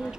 Can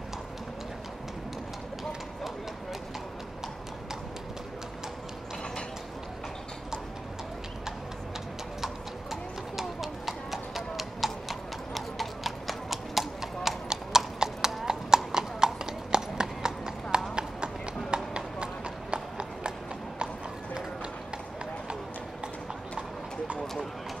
Thank you.